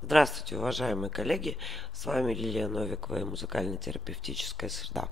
Здравствуйте, уважаемые коллеги! С вами Лилия Новикова и музыкально-терапевтическая среда.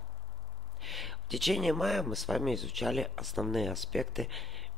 В течение мая мы с вами изучали основные аспекты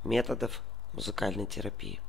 методов музыкальной терапии.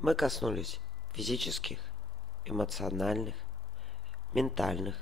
Мы коснулись физических, эмоциональных, ментальных,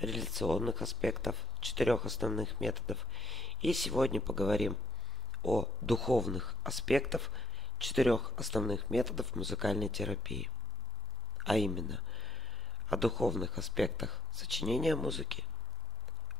реляционных аспектов четырех основных методов и сегодня поговорим о духовных аспектах четырех основных методов музыкальной терапии а именно о духовных аспектах сочинения музыки,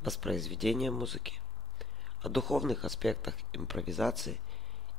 воспроизведения музыки, о духовных аспектах импровизации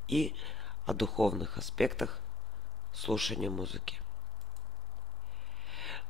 и о духовных аспектах слушания музыки.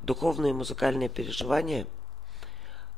Духовные музыкальные переживания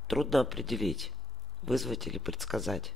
трудно определить, вызвать или предсказать.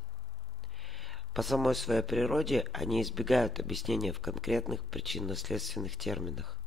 По самой своей природе они избегают объяснения в конкретных причинно-следственных терминах.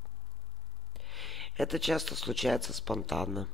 Это часто случается спонтанно,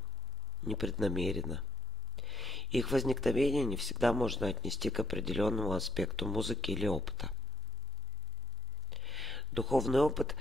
непреднамеренно. Их возникновение не всегда можно отнести к определенному аспекту музыки или опыта. Духовный опыт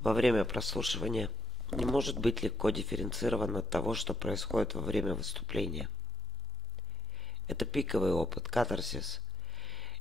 во время прослушивания не может быть легко дифференцирован от того, что происходит во время выступления. Это пиковый опыт, катарсис.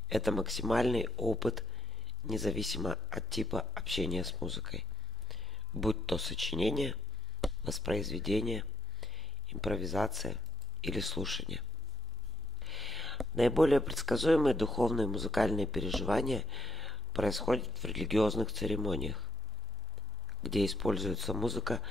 Это максимальный опыт, независимо от типа общения с музыкой – будь то сочинение, воспроизведение, импровизация или слушание. Наиболее предсказуемые духовные музыкальные переживания происходят в религиозных церемониях, где используется музыка,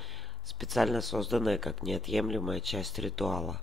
специально созданная как неотъемлемая часть ритуала.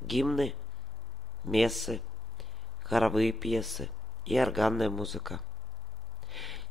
Гимны, мессы, хоровые пьесы и органная музыка –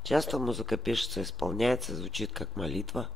Часто музыка пишется, исполняется, звучит как молитва,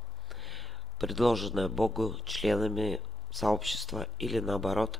предложенная Богу членами сообщества или наоборот,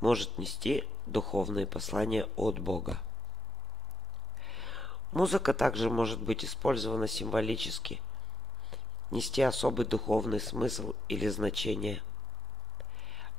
может нести духовные послания от Бога. Музыка также может быть использована символически, нести особый духовный смысл или значение,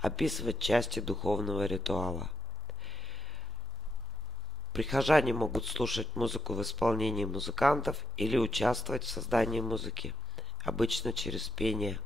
описывать части духовного ритуала – Прихожане могут слушать музыку в исполнении музыкантов или участвовать в создании музыки, обычно через пение.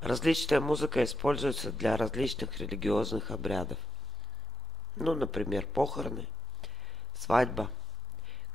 Различная музыка используется для различных религиозных обрядов. Ну, например, похороны, свадьба,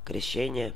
крещение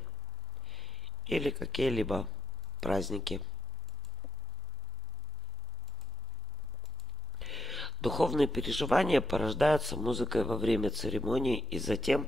или какие-либо праздники. Духовные переживания порождаются музыкой во время церемонии и затем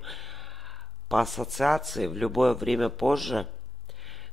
по ассоциации в любое время позже,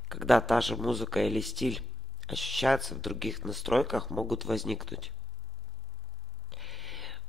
когда та же музыка или стиль ощущается в других настройках, могут возникнуть.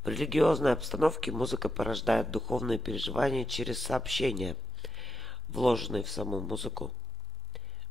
В религиозной обстановке музыка порождает духовные переживания через сообщения, вложенные в саму музыку,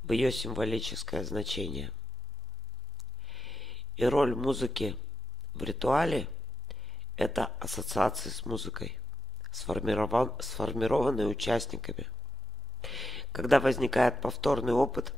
в ее символическое значение. И роль музыки – в ритуале это ассоциации с музыкой, сформирован, сформированные участниками. Когда возникает повторный опыт,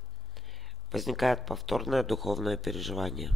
возникает повторное духовное переживание.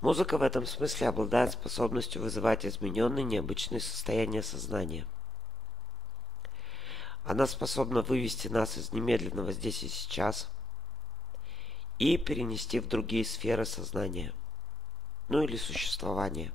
Музыка в этом смысле обладает способностью вызывать измененные необычные состояния сознания. Она способна вывести нас из немедленного здесь и сейчас – и перенести в другие сферы сознания, ну или существования.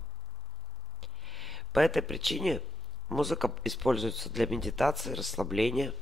По этой причине музыка используется для медитации, расслабления,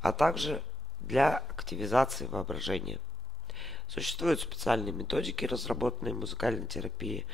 а также для активизации воображения. Существуют специальные методики, разработанные в музыкальной терапии.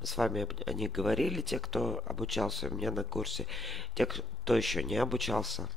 Мы с вами о них говорили, те, кто обучался у меня на курсе, те, кто еще не обучался.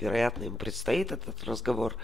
Вероятно, им предстоит этот разговор.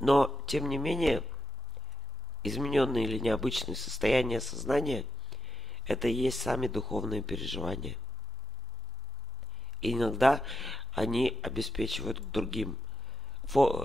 Но, тем не менее, измененные или необычные состояния сознания – это и есть сами духовные переживания. И иногда они обеспечивают другим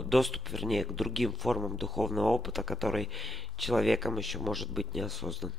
доступ, вернее, к другим формам духовного опыта, который человеком еще может быть не осознан.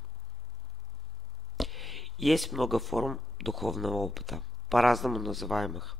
Есть много форм духовного опыта, по-разному называемых,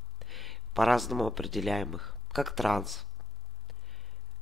по-разному определяемых, как транс –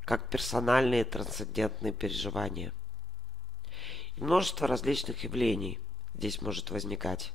как персональные трансцендентные переживания. И множество различных явлений здесь может возникать.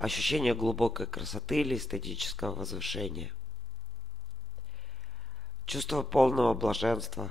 Ощущение глубокой красоты или эстетического возвышения. чувство полного блаженства,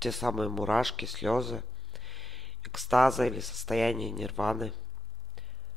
те самые мурашки, слезы, экстаза или состояние нирваны.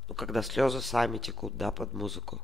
Ну, когда слезы сами текут, да, под музыку.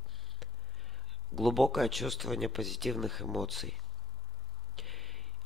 Глубокое чувствование позитивных эмоций.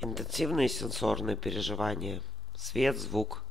Интенсивные сенсорные переживания. Свет, звук,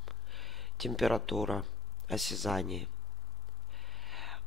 температура, осязание.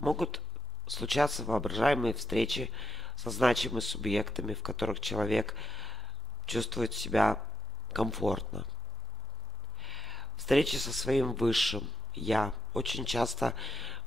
Могут случаться воображаемые встречи со значимыми субъектами, в которых человек чувствует себя комфортно. Встречи со своим высшим «я» очень часто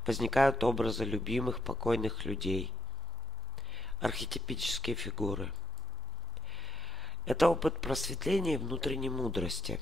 возникают образы любимых покойных людей, архетипические фигуры. Это опыт просветления и внутренней мудрости,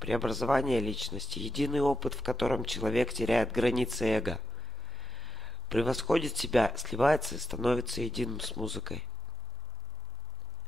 преобразования личности, единый опыт, в котором человек теряет границы эго, превосходит себя, сливается и становится единым с музыкой,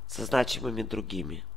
со значимыми другими –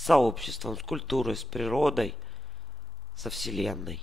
сообществом, с культурой, с природой, со Вселенной.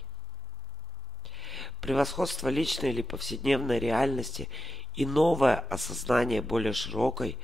Превосходство личной или повседневной реальности и новое осознание более широкой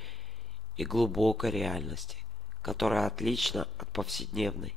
и глубокой реальности, которая отлична от повседневной.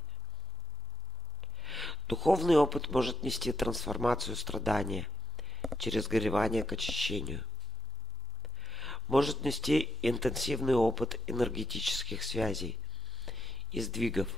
Духовный опыт может нести трансформацию страдания через горевание к очищению. Может нести интенсивный опыт энергетических связей – и сдвигов.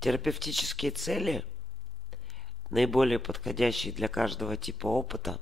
Терапевтические цели, наиболее подходящие для каждого типа опыта,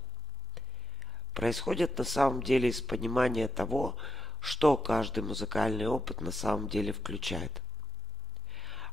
происходят на самом деле из понимания того, что каждый музыкальный опыт на самом деле включает.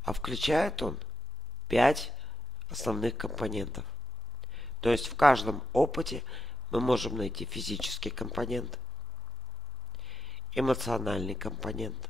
А включает он пять основных компонентов. То есть в каждом опыте мы можем найти физический компонент – эмоциональный компонент,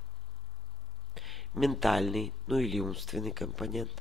ментальный, ну или умственный компонент,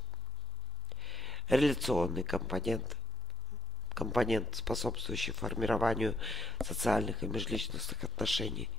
реляционный компонент, компонент, способствующий формированию социальных и межличностных отношений,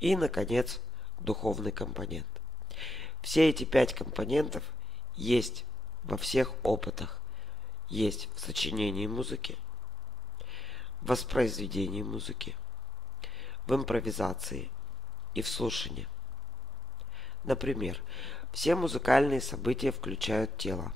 и, наконец, духовный компонент. Все эти пять компонентов есть во всех опытах. Есть в сочинении музыки, в воспроизведении музыки, в импровизации – и в слушании. Например, все музыкальные события включают тело.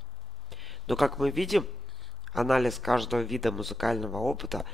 Но, как мы видим, анализ каждого вида музыкального опыта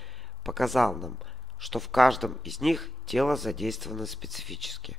показал нам, что в каждом из них тело задействовано специфически.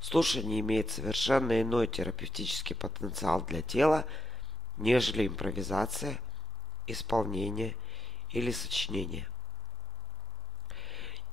Слушание имеет совершенно иной терапевтический потенциал для тела, нежели импровизация, исполнение или сочинение.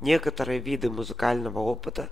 Некоторые виды музыкального опыта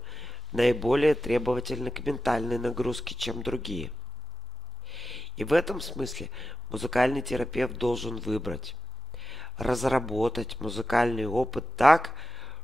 наиболее требовательны к ментальной нагрузке, чем другие. И в этом смысле музыкальный терапевт должен выбрать, разработать музыкальный опыт так,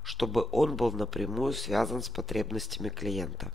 чтобы он был напрямую связан с потребностями клиента.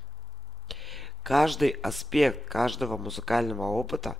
Каждый аспект каждого музыкального опыта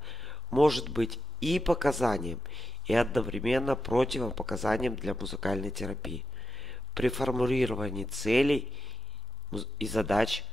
может быть и показанием, и одновременно противопоказанием для музыкальной терапии – при формулировании целей и задач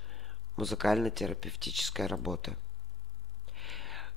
музыкально-терапевтической работы.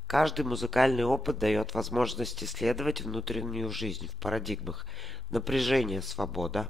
Каждый музыкальный опыт дает возможность исследовать внутреннюю жизнь в парадигмах напряжение, свобода,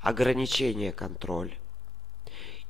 ограничение, контроль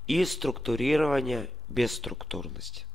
и структурирование, бесструктурность.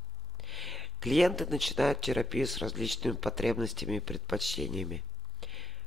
Клиенты начинают терапию с различными потребностями и предпочтениями.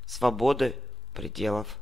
Свободы, пределов,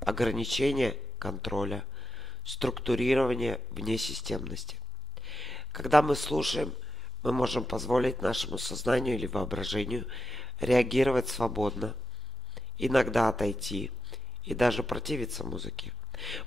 ограничения контроля, структурирование внесистемности. Когда мы слушаем, мы можем позволить нашему сознанию или воображению реагировать свободно, иногда отойти и даже противиться музыке.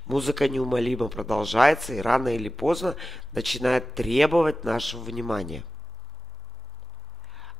Музыка неумолимо продолжается и рано или поздно начинает требовать нашего внимания.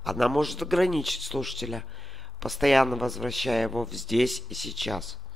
Она может ограничить слушателя, постоянно возвращая его в здесь и сейчас –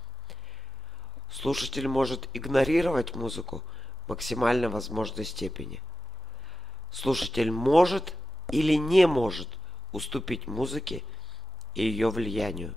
Слушатель может игнорировать музыку в максимально возможной степени. Слушатель может или не может уступить музыке и ее влиянию.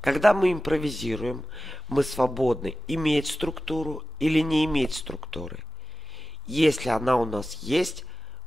Когда мы импровизируем, мы свободны иметь структуру или не иметь структуры. Если она у нас есть,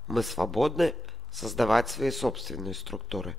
мы свободны создавать свои собственные структуры.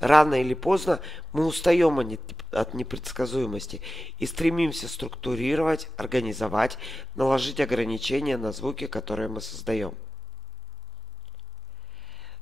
Рано или поздно мы устаем от непредсказуемости и стремимся структурировать, организовать, наложить ограничения на звуки, которые мы создаем.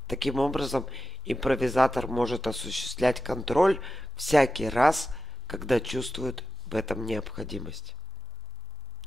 Таким образом, импровизатор может осуществлять контроль всякий раз, когда чувствует в этом необходимость.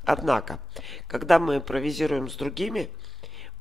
Однако, когда мы импровизируем с другими,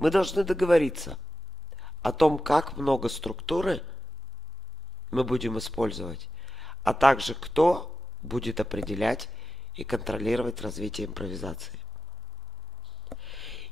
мы должны договориться о том, как много структуры мы будем использовать, а также кто будет определять и контролировать развитие импровизации.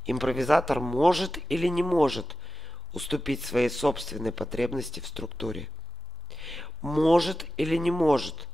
Импровизатор может или не может уступить своей собственной потребности в структуре. Может или не может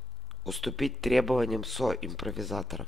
уступить требованиям соимпровизаторов.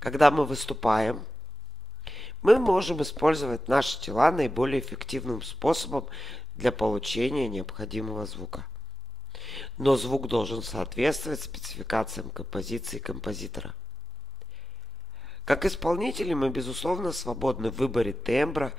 Когда мы выступаем, мы можем использовать наши тела наиболее эффективным способом для получения необходимого звука. Но звук должен соответствовать спецификациям композиции композитора. Как исполнители мы, безусловно, свободны в выборе тембра,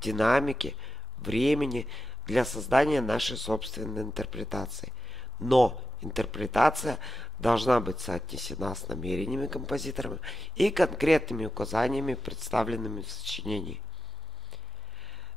динамики, времени для создания нашей собственной интерпретации. Но интерпретация должна быть соотнесена с намерениями композитора и конкретными указаниями, представленными в сочинении.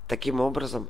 Таким образом,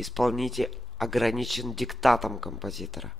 исполнитель ограничен диктатом композитора.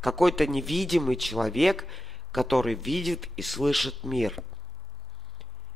Какой-то невидимый человек, который видит и слышит мир.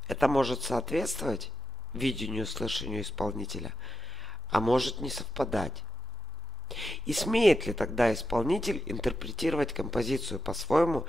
Это может соответствовать видению и слышанию исполнителя, а может не совпадать. И смеет ли тогда исполнитель интерпретировать композицию по-своему,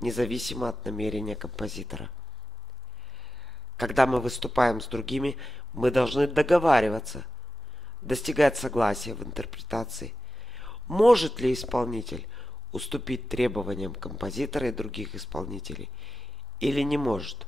независимо от намерения композитора? Когда мы выступаем с другими, мы должны договариваться, достигать согласия в интерпретации. Может ли исполнитель уступить требованиям композитора и других исполнителей или не может?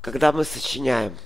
Когда мы сочиняем,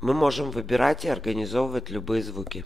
мы можем выбирать и организовывать любые звуки,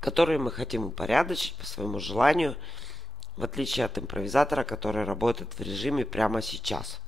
которые мы хотим упорядочить по своему желанию, в отличие от импровизатора, который работает в режиме прямо сейчас.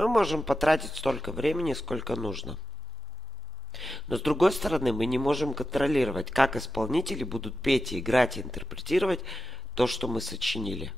Мы можем потратить столько времени, сколько нужно. Но с другой стороны, мы не можем контролировать, как исполнители будут петь, играть и интерпретировать то, что мы сочинили.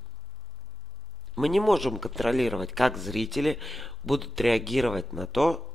Мы не можем контролировать, как зрители будут реагировать на то,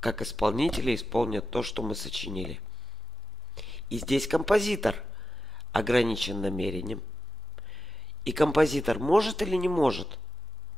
как исполнители исполнят то, что мы сочинили. И здесь композитор ограничен намерением. И композитор может или не может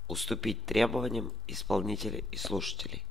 уступить требованиям исполнителей и слушателей.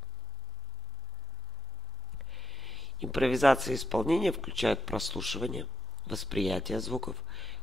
Импровизация исполнения включает прослушивание, восприятие звуков,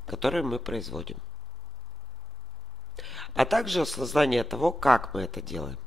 которые мы производим, а также осознание того, как мы это делаем.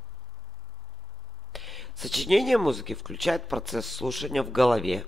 Сочинение музыки включает процесс слушания в голове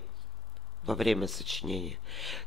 во время сочинения.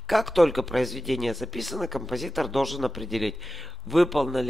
Как только произведение записано, композитор должен определить, выполнена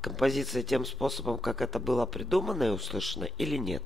композиция тем способом, как это было придумано и услышано, или нет.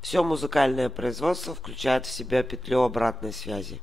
Все музыкальное производство включает в себя петлю обратной связи,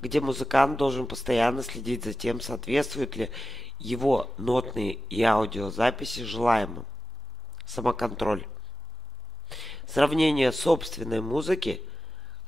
где музыкант должен постоянно следить за тем, соответствуют ли его нотные и аудиозаписи желаемым. Самоконтроль. Сравнение собственной музыки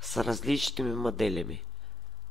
с различными моделями.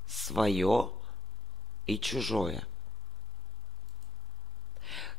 Свое и чужое.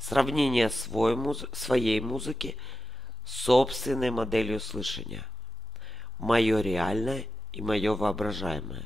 Сравнение свой муз... своей музыки с собственной моделью слышания. Мое реальное и мое воображаемое.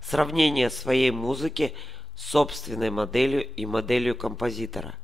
Сравнение своей музыки с собственной моделью и моделью композитора.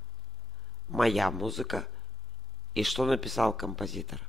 Моя музыка – и что написал композитор.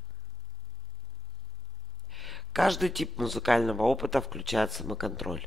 Каждый тип музыкального опыта включает самоконтроль.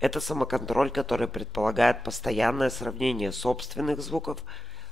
Это самоконтроль, который предполагает постоянное сравнение собственных звуков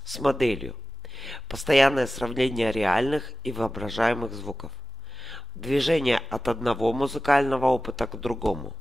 с моделью, постоянное сравнение реальных и воображаемых звуков, движение от одного музыкального опыта к другому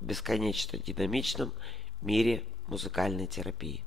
в бесконечно динамичном мире музыкальной терапии.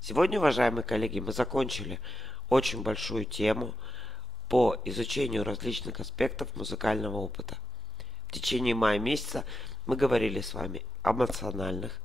Сегодня, уважаемые коллеги, мы закончили очень большую тему по изучению различных аспектов музыкального опыта. В течение мая месяца мы говорили с вами о эмоциональных,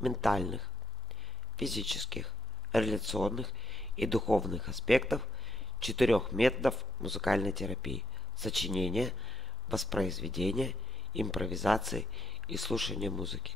ментальных, физических, реляционных и духовных аспектах четырех методов музыкальной терапии – сочинение, воспроизведение, импровизации и слушание музыки.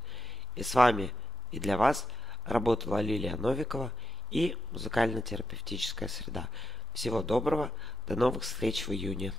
И с вами и для вас работала Лилия Новикова и музыкально-терапевтическая среда. Всего доброго, до новых встреч в июне.